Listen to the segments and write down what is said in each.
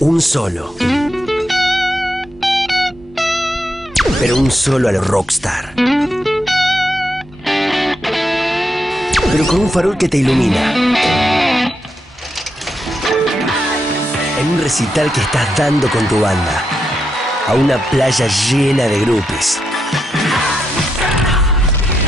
Un solo. Pero un solo al rockstar. Pero con un farol que te ilumina. En un recital que estás dando con tu banda. A una playa llena de grupos.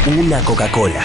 Una Coca-Cola.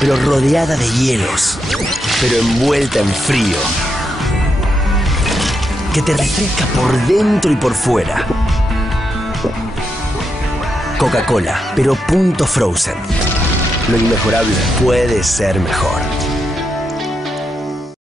Pero rodeada de hielos. Pero envuelta en frío. Que te refresca por dentro y por fuera. Coca-Cola, pero punto frozen. Lo inmejorable puede ser mejor.